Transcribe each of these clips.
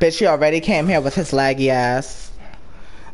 Bitch, he already came here with his laggy ass.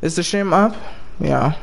Is the stream up? Yeah.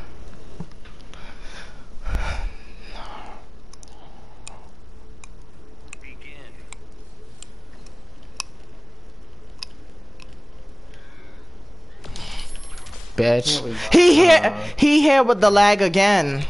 Bitch. He here he here with the lag again.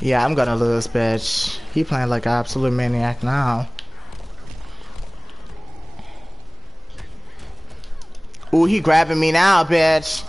Yeah, I'm gonna lose, bitch. He playing like an absolute maniac now. Ooh, he grabbing me now, bitch.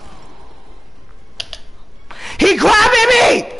He grabbing me!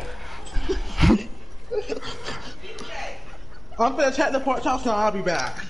I'm gonna check the porch house and I'll be back.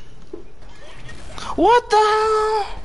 What the hell?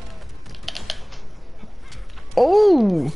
Oh.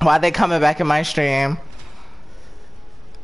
Why are they coming back in my stream?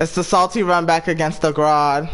It's the salty run back against the Grodd.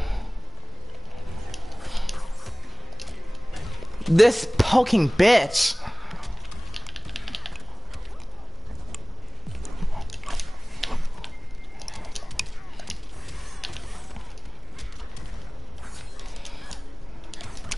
This poking bitch.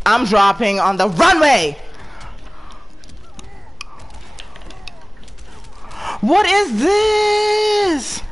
I'm dropping on the runway. What is this?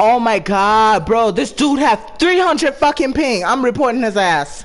Oh my god, bro, this dude has 300 fucking ping. I'm reporting his ass.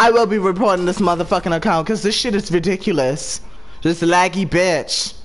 I will be reporting this motherfucking account because this shit is ridiculous. This laggy bitch.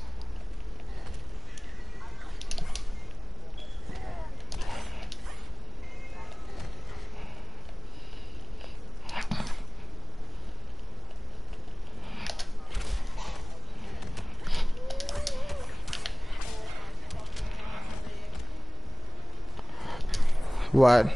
What?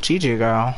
GG girl.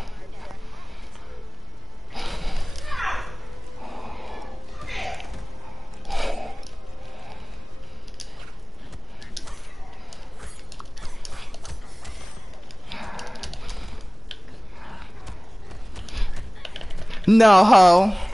No ho.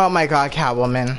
Oh my god, Catwoman.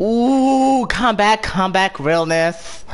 Ooh, come back, come back, realness.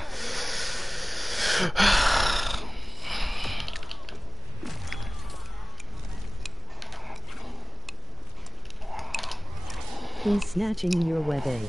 He's snatching your web webbing.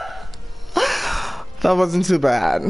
That wasn't too bad.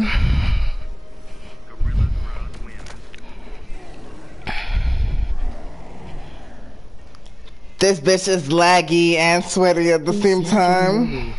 This bitch is laggy and sweaty at the same time.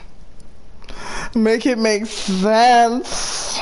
Make it make sense.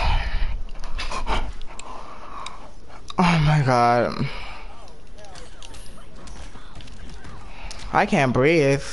Oh my god. I can't breathe.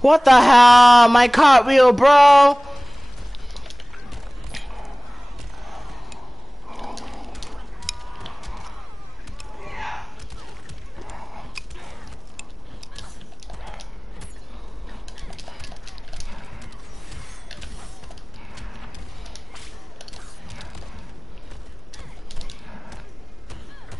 What the hell? My cartwheel, bro.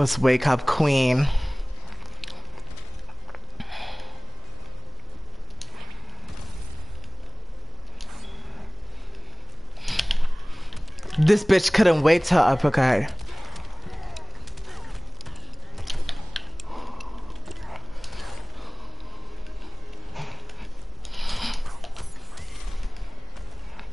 Let's wake up queen. This bitch couldn't wait to uppercut.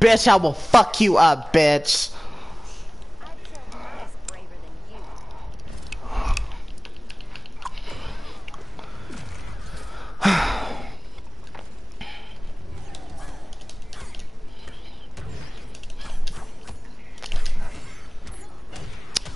Bitch, I will fuck you up, bitch.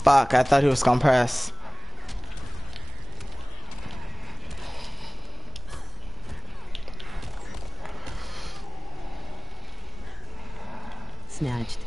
Fuck, I thought he was gonna press. Snatched.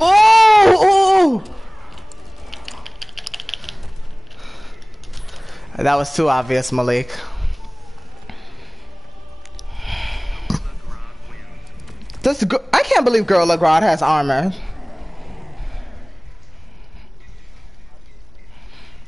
Oh, oh! oh! That was too obvious, Malik. This I can't believe Gorilla Grodd has armor.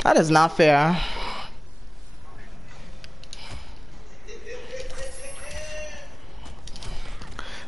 That is not fair.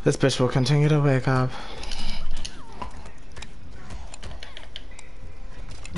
This bitch will continue to wake up.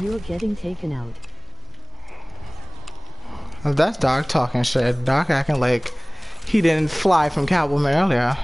You're getting taken out. That's Doc talking shit. Doc acting like he didn't fly from Catwoman earlier.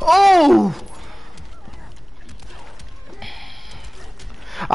Oh!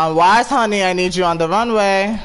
Uh, Wise Honey, I need you on the runway.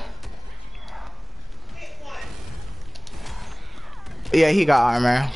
Yeah, he got armor.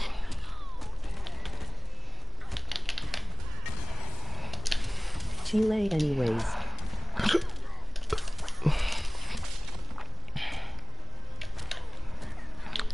Chile anyways.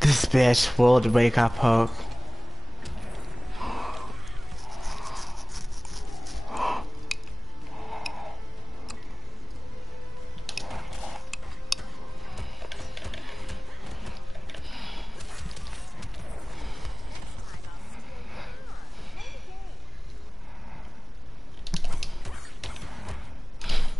This bitch will wake up Hope.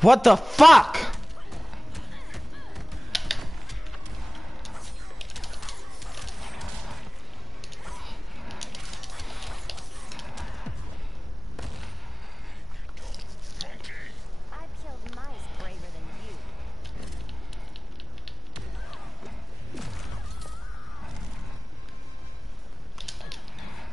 What the fuck?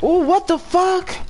Oh, what the fuck?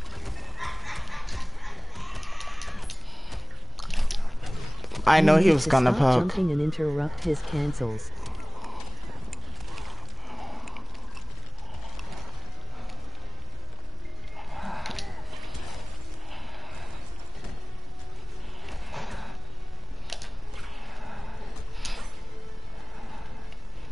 I know he was to gonna poke. jumping and interrupt his cancels.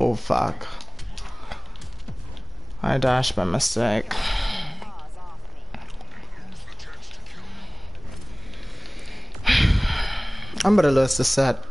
Oh fuck. I dashed by mistake. I'm gonna lose the set.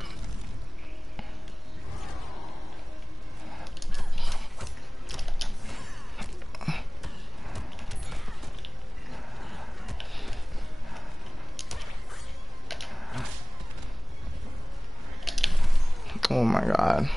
Oh my god.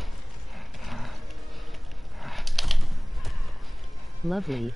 Lovely.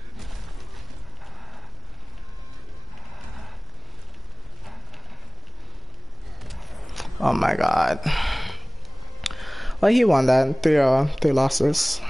Oh my god. Well, he won that. Three, uh, three losses.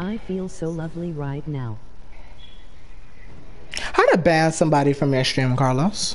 I feel so lovely right now. How to ban somebody from your stream, Carlos?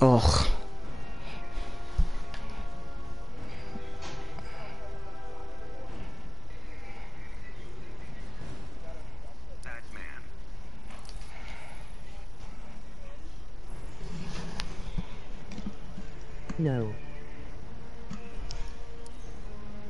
Ugh.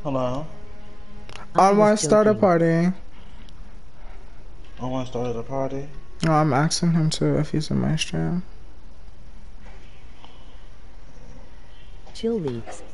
Hello. I I want to start a party. I want to start a party. No, I'm asking him to if he's in my stream. Chill Leeks.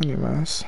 Anyways.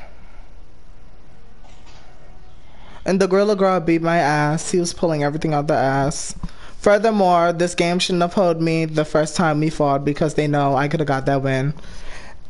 And the Gorilla Girl beat my ass. He was pulling everything out the ass. Furthermore, this game shouldn't have hold me the first time we fought because they know I could have got that win.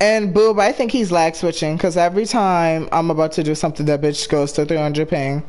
And Boob, I think he's lag switching because every time I'm about to do something, that bitch goes to 300 ping.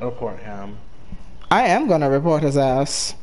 Report him. I am gonna report his ass.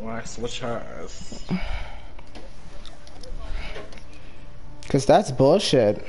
Why switch hers? Because that's bullshit.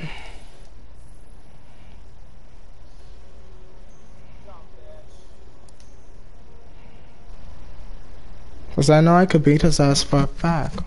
Because I know I could beat his ass for a fact.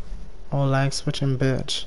Oh, lag switching bitch.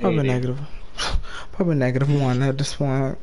Probably negative. Probably negative one at this point.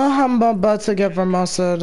Oh, I'm about to get Vermosa.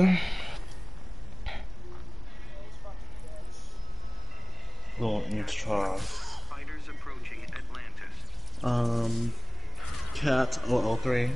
Little intro. Fighters approaching Atlantis. Um, Cat 003.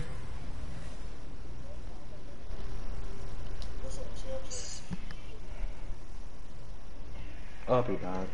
I'll be back.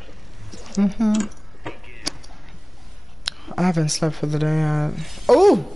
Mm-hmm. I haven't slept for the day yet. Oh!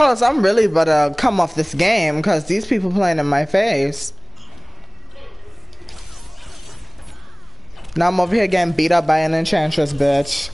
Cause I'm really about to come off this game because these people playing in my face. Now I'm over here getting beat up by an enchantress, bitch.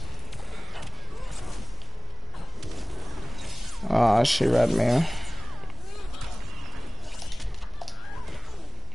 Oh, she read me.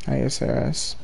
Are you serious?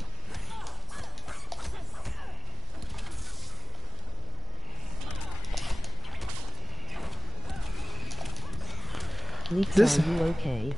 Leeks, This- are you okay?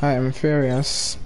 I am furious.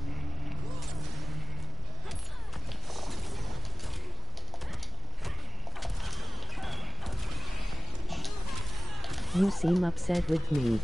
You seem upset with me.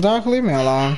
Doc, leave me alone.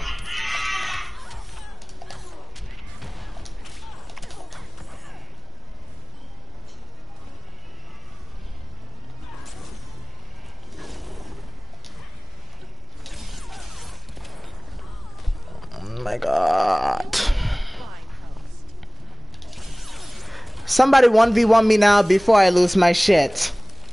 Somebody 1v1 me now before I lose my shit.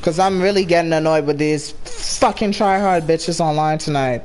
Cause I'm really getting annoyed with these fucking tryhard bitches online tonight.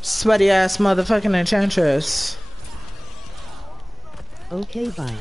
Sweaty ass motherfucking enchantress. Okay, bye.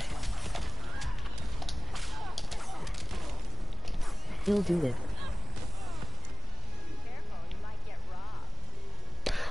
He'll do it.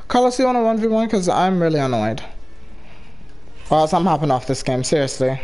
Carlos, you want a 1v1? Cause I'm really annoyed. Or else I'm hopping off this game, seriously.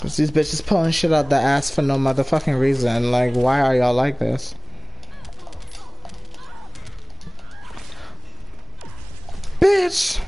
Cause these bitches pulling shit out the ass for no motherfucking reason. Like, why are y'all like this? Bitch.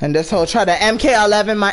And this whole try to MK11 my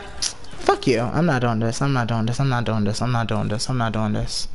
fuck you. I'm not doing this. I'm not doing this. I'm not doing this. I'm not doing this. I'm not doing this.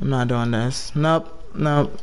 I'm not doing this. Nope. Nope.